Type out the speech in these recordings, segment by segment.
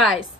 guys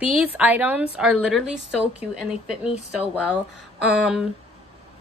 these items are literally so cute and they fit me so well um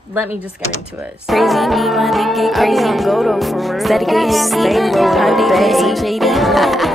let me just get into it Crazy, me, my nigga, crazy. go though for real. Steady, stay low, I crazy, shady.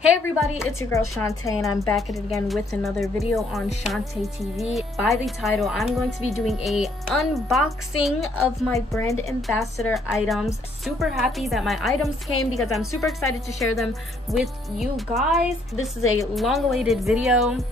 Hey everybody, it's your girl Shantae and I'm back at it again with another video on Shantae TV. By the title, I'm going to be doing a unboxing of my brand ambassador items. Super happy that my items came because I'm super excited to share them with you guys. This is a long awaited video,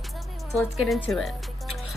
so let's get into it.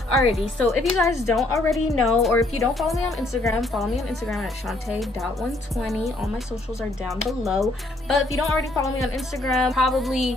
Alrighty, so if you guys don't already know, or if you don't follow me on Instagram, follow me on Instagram at shantae.120. All my socials are down below. But if you don't already follow me on Instagram, probably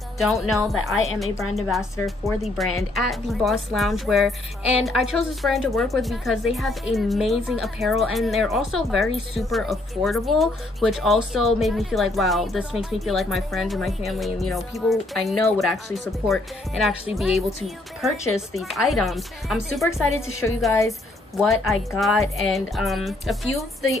don't know that I am a brand ambassador for the brand at the Boss Loungewear. And I chose this brand to work with because they have amazing apparel and they're also very super affordable, which also made me feel like, wow, this makes me feel like my friends and my family and, you know, people I know would actually support and actually be able to purchase these items. I'm super excited to show you guys what I got and um, a few of the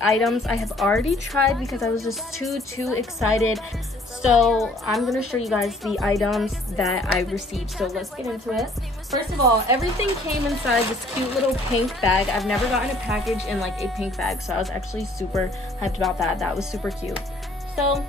items I have already tried because I was just too too excited. So I'm gonna show you guys the items that I received. So let's get into it. First of all everything came inside this cute little pink bag. I've never gotten a package in like a pink bag so I was actually super hyped about that. That was super cute. So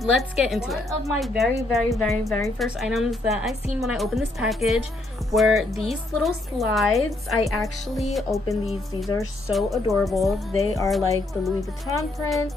let's get into One it. One of my very, very, very, very first items that I seen when I opened this package were these little slides. I actually opened these. These are so adorable. They are like the Louis Vuitton print.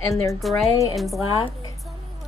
And they're gray and black.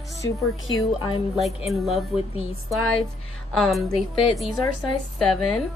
Super cute. I'm like in love with these slides. Um, they fit. These are size 7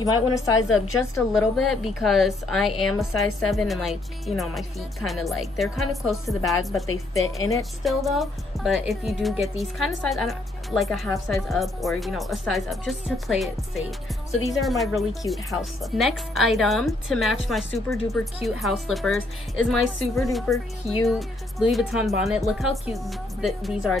you might want to size up just a little bit because I am a size 7 and like you know my feet kind of like they're kind of close to the bag but they fit in it still though. But if you do get these kind of size I don't like a half size up or you know a size up just to play it safe. So these are my really cute house slippers. Next item to match my super duper cute house slippers is my super duper cute Louis Vuitton bonnet. Look how cute th these are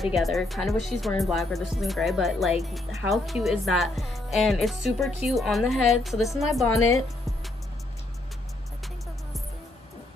together. Kind of what she's wearing black or this is in gray but like how cute is that? And it's super cute on the head. So this is my bonnet.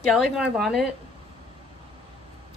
Y'all like my bonnet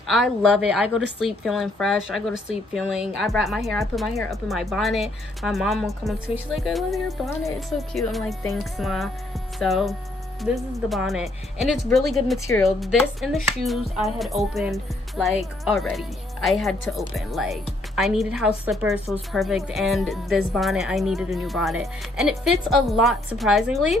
I love it. I go to sleep feeling fresh. I go to sleep feeling, I wrap my hair, I put my hair up in my bonnet. My mom will come up to me. She's like, I love your bonnet. It's so cute. I'm like, thanks, ma. So this is the bonnet and it's really good material this and the shoes i had opened like already i had to open like i needed house slippers so it's perfect and this bonnet i needed a new bonnet and it fits a lot surprisingly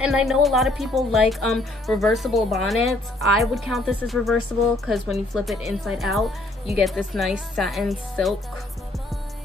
and I know a lot of people like um, reversible bonnets. I would count this as reversible because when you flip it inside out, you get this nice satin silk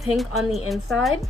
pink on the inside.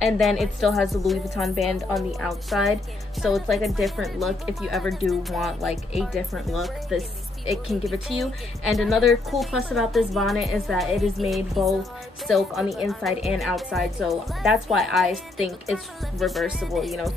And then it still has the Louis Vuitton band on the outside. So it's like a different look if you ever do want like a different look. This it can give it to you. And another cool plus about this bonnet is that it is made both silk on the inside and outside. So that's why I think it's reversible, you know,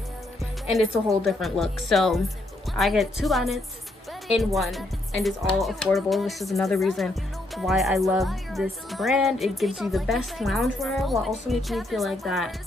and it's a whole different look. So I get two bonnets in one and it's all affordable. This is another reason why I love this brand. It gives you the best loungewear while also making you feel like that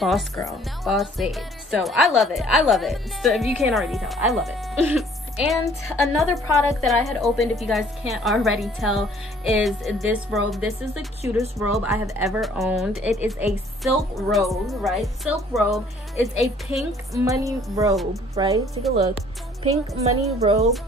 boss girl, boss babe. So I love it. I love it. So if you can't already tell, I love it. And another product that I had opened, if you guys can't already tell, is this robe. This is the cutest robe I have ever owned. It is a silk robe, right? Silk robe is a pink money robe, right? Take a look. Pink money robe,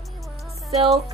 silk,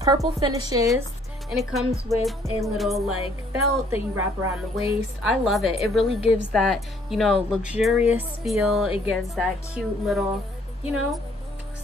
purple finishes, and it comes with a little like belt that you wrap around the waist i love it it really gives that you know luxurious feel it gives that cute little you know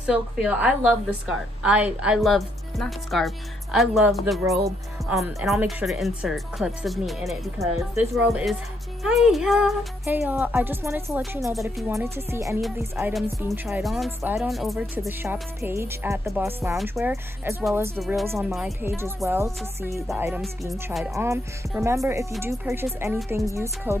silk feel. I love the scarf. I, I love, not scarf, I love the robe. Um, and I'll make sure to insert clips of me in it because this robe is, hey, yeah. Hey y'all, I just wanted to let you know that if you wanted to see any of these items being tried on, slide on over to the shop's page at the Boss Loungewear, as well as the reels on my page as well to see the items being tried on. Remember, if you do purchase anything, use code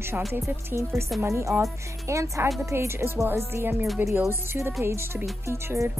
Shantae15 for some money off and tag the page as well as DM your videos to the page to be featured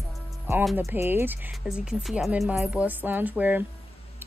on the page. As you can see, I'm in my Boss Loungewear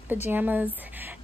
pajamas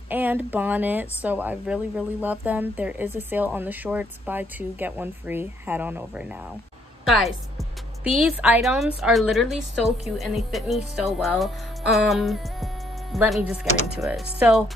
and bonnet so i really really love them. There is a sale on the shorts. Buy two get one free. Head on over now. Guys these items are literally so cute and they fit me so well. Um let me just get into it. So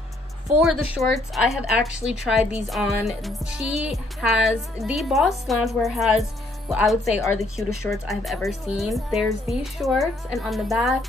for the shorts, I have actually tried these on. She has the Boss Loungewear has what I would say are the cutest shorts I have ever seen. There's these shorts, and on the back,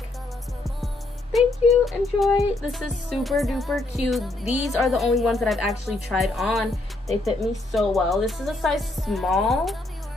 thank you, enjoy. This is super duper cute. These are the only ones that I've actually tried on. They fit me so well. This is a size small.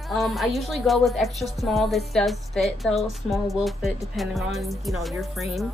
Um, I usually go with extra small. This does fit though. Small will fit depending on, you know, your frame.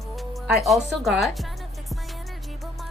I also got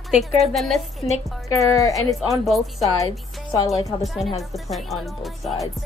thicker than the snicker and it's on both sides. So I like how this one has the print on both sides.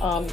Um,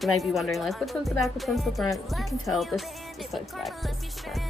you might be wondering like which one's the back, which one's the front. You can tell this, this side's back, this is front.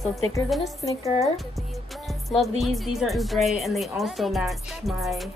So thicker than a snicker. Love these. These are in gray and they also match my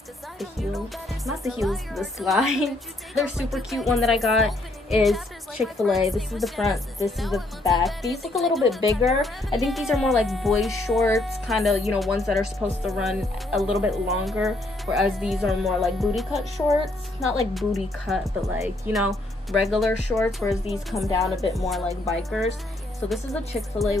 the heels. Not the heels, the slides. They're super cute one that I got is Chick-fil-A. This is the front, this is the back. These look a little bit bigger. I think these are more like boy shorts, kind of, you know, ones that are supposed to run a little bit longer, whereas these are more like booty cut shorts. Not like booty cut, but like, you know, regular shorts, whereas these come down a bit more like bikers. So this is a Chick-fil-A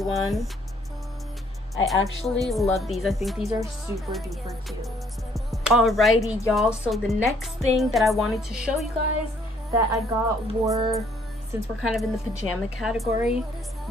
one. I actually love these. I think these are super duper cute. Alrighty, y'all. So the next thing that I wanted to show you guys that I got were since we're kind of in the pajama category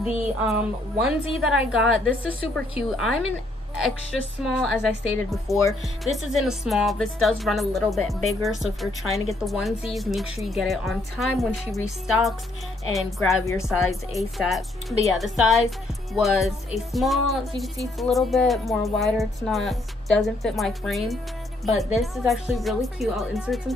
the um onesie that I got this is super cute. I'm an extra small as I stated before. This is in a small this does run a little bit bigger so if you're trying to get the onesies make sure you get it on time when she restocks and grab your size ASAP but yeah the size was a small as you can see it's a little bit more wider it's not doesn't fit my frame but this is actually really cute. I'll insert some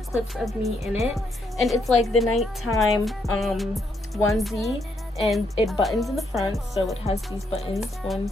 clips of me in it. And it's like the nighttime um onesie and it buttons in the front so it has these buttons one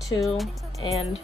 two and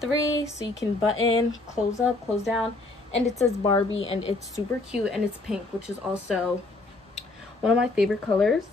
three so you can button close up close down and it says barbie and it's super cute and it's pink which is also one of my favorite colors.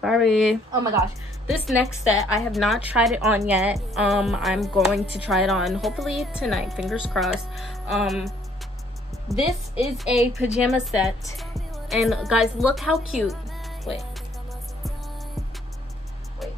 Barbie. Oh my gosh this next set i have not tried it on yet. Um i'm going to try it on hopefully tonight fingers crossed. Um this is a pajama set. And guys look how cute. Wait. Wait.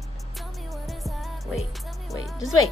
Wait. Wait. Just wait.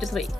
Just wait.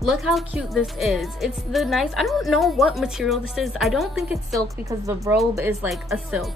Look how cute this is. It's the nice i don't know what material this is. I don't think it's silk because the robe is like a silk.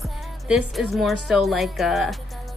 This is more so like a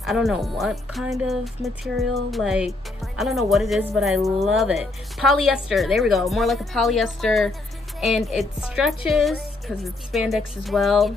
I don't know what kind of material. Like, I don't know what it is, but I love it. Polyester. There we go. More like a polyester. And it stretches because it's spandex as well.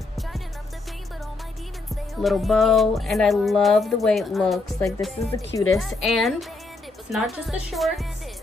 Little bow. And I love the way it looks. Like, this is the cutest. And it's not just the shorts.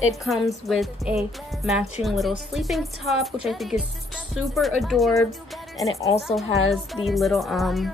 It comes with a matching little sleeping top, which I think is super adorbs. And it also has the little um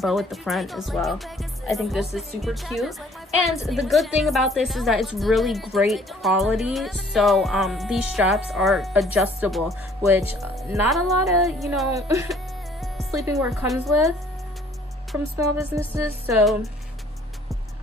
bow at the front as well. I think this is super cute. And the good thing about this is that it's really great quality. So um, these straps are adjustable, which not a lot of, you know, sleeping wear comes with from small businesses. So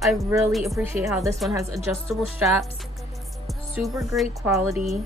I really appreciate how this one has adjustable straps. Super great quality.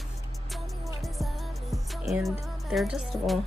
And they're adjustable.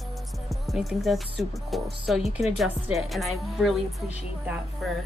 I think that's super cool. So you can adjust it and I really appreciate that for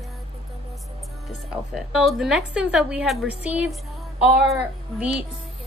this outfit. So the next things that we had received are the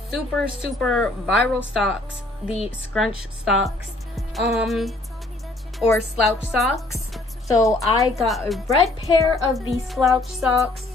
super, super viral socks, the scrunch socks, um, or slouch socks. So I got a red pair of these slouch socks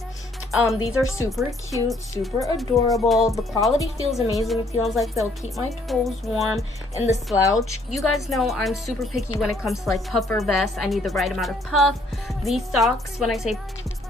um, these are super cute, super adorable. The quality feels amazing. It feels like they'll keep my toes warm. And the slouch, you guys know I'm super picky when it comes to like puffer vests. I need the right amount of puff. These socks, when I say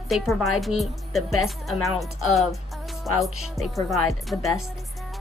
they provide me the best amount of slouch, they provide the best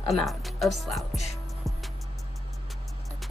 amount of slouch.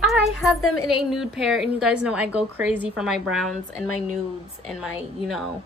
I have them in a nude pair and you guys know I go crazy for my browns and my nudes and my, you know,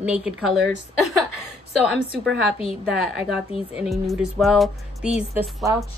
naked colors. so I'm super happy that I got these in a nude as well. These, the slouch,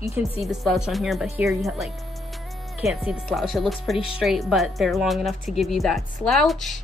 you can see the slouch on here, but here you have like, can't see the slouch. It looks pretty straight, but they're long enough to give you that slouch.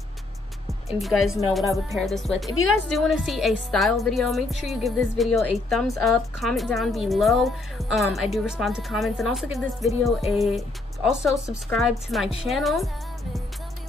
And you guys know what I would pair this with. If you guys do want to see a style video, make sure you give this video a thumbs up. Comment down below. Um, I do respond to comments. And also give this video a... Also subscribe to my channel.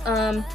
Um,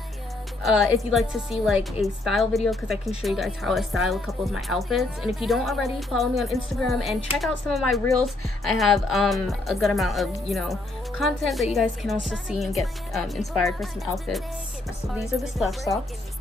uh, if you'd like to see like a style video because I can show you guys how I style a couple of my outfits. And if you don't already, follow me on Instagram and check out some of my reels. I have um, a good amount of, you know, content that you guys can also see and get um, inspired for some outfits. So these are the slouch socks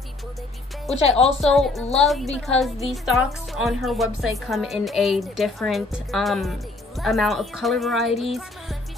which I also love because these socks on her website come in a different um, amount of color varieties.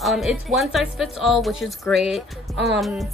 Um, it's one size fits all, which is great. Um,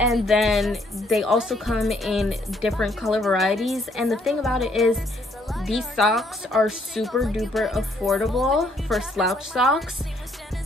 and then they also come in different color varieties. And the thing about it is, these socks are super duper affordable for slouch socks.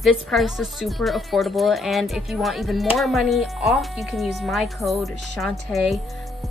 This price is super affordable, and if you want even more money off, you can use my code Shantae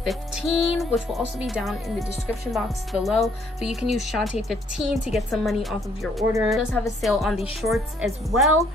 15 which will also be down in the description box below but you can use Shantae 15 to get some money off of your order it does have a sale on these shorts as well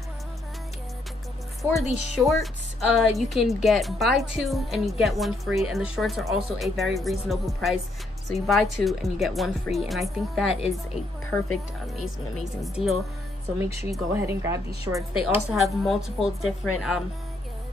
for the shorts uh, you can get buy two and you get one free and the shorts are also a very reasonable price. So you buy two and you get one free and i think that is a perfect amazing amazing deal. So make sure you go ahead and grab these shorts. They also have multiple different um,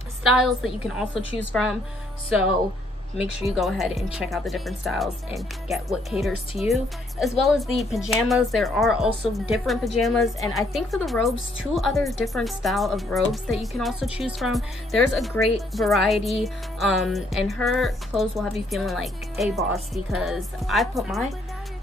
styles that you can also choose from. So make sure you go ahead and check out the different styles and get what caters to you as well as the pajamas. There are also different pajamas and i think for the robes two other different style of robes that you can also choose from. There's a great variety um and her clothes will have you feeling like a boss because i put my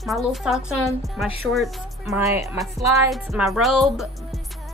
my little socks on my shorts my my slides my robe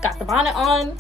got the bonnet on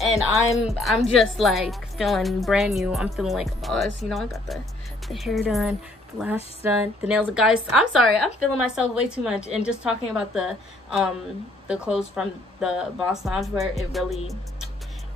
and I'm I'm just like feeling brand new. I'm feeling like a boss. You know, I got the the hair done, the lashes done, the nails. Guys, I'm sorry, I'm feeling myself way too much. And just talking about the um the clothes from the Boss Loungewear, it really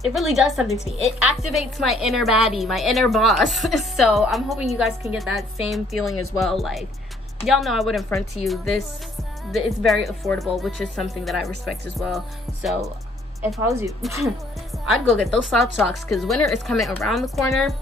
it really does something to me. It activates my inner baddie, my inner boss. so I'm hoping you guys can get that same feeling as well. Like y'all know I wouldn't front to you. This it's very affordable, which is something that I respect as well. So if I was you, I'd go get those slouch socks because winter is coming around the corner.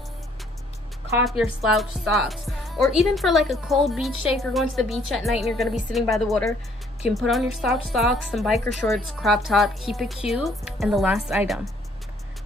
Cop your slouch socks. Or even for like a cold beach day, if you're going to the beach at night and you're to be sitting by the water, you can put on your slouch socks, some biker shorts, crop top, keep it cute. And the last item,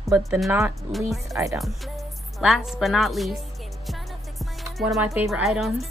but the not least item. Last but not least, one of my favorite items.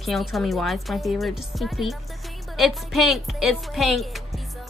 Can y'all tell me why it's my favorite? Just sneak peek. It's pink. It's pink.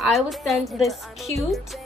I was sent this cute,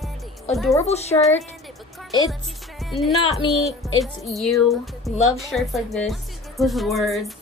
adorable shirt. It's not me, it's you. Love shirts like this with words.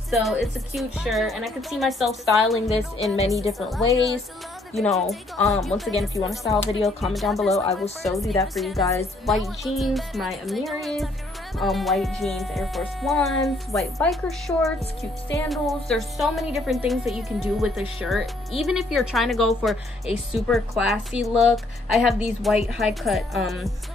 So it's a cute shirt, and I could see myself styling this in many different ways. You know, um, once again, if you want a style video, comment down below. I will so do that for you guys. White jeans, my Amiris, um, white jeans, Air Force Ones, white biker shorts, cute sandals. There's so many different things that you can do with a shirt. Even if you're trying to go for a super classy look, I have these white high cut um,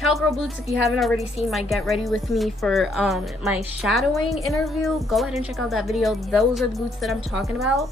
cowgirl boots. If you haven't already seen my get ready with me for um, my shadowing interview go ahead and check out that video. Those are the boots that i'm talking about.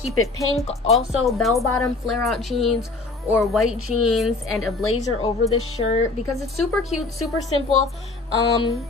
Keep it pink. Also bell bottom flare out jeans or white jeans and a blazer over this shirt because it's super cute super simple um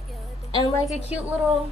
and like a cute little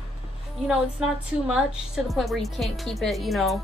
you know it's not too much to the point where you can't keep it you know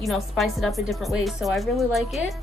you know spice it up in different ways so i really like it.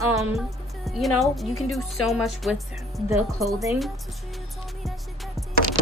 Um you know you can do so much with the clothing.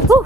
Whew.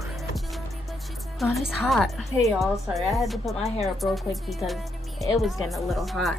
oh it's hot. Hey y'all sorry i had to put my hair up real quick because it was getting a little hot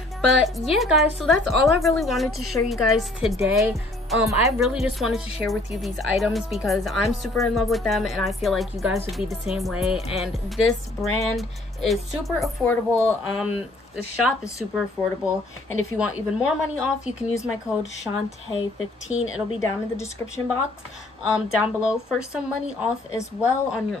but yeah guys so that's all i really wanted to show you guys today. Um i really just wanted to share with you these items because i'm super in love with them and i feel like you guys would be the same way. And this brand is super affordable. Um the shop is super affordable. And if you want even more money off you can use my code shantae15 it'll be down in the description box. Um, down below for some money off as well on your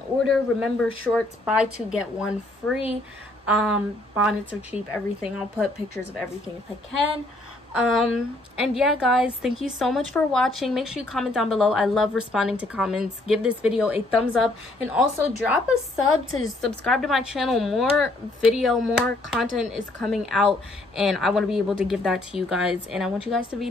order. Remember shorts buy two get one free um, bonnets are cheap everything. I'll put pictures of everything if i can um and yeah guys thank you so much for watching. Make sure you comment down below. I love responding to comments. Give this video a thumbs up. And also drop a sub to subscribe to my channel. More video more content is coming out. And i want to be able to give that to you guys. And i want you guys to be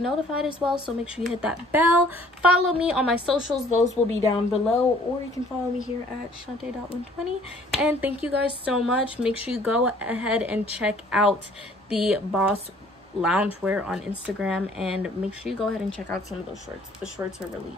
notified as well. So make sure you hit that bell. Follow me on my socials. Those will be down below. Or you can follow me here at shantae.120 and thank you guys so much. Make sure you go ahead and check out the boss loungewear on Instagram and make sure you go ahead and check out some of those shorts. The shorts are really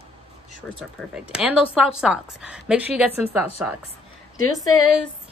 Shorts are perfect. And those slouch socks. Make sure you get some slouch socks. Deuces.